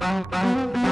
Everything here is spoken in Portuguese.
Música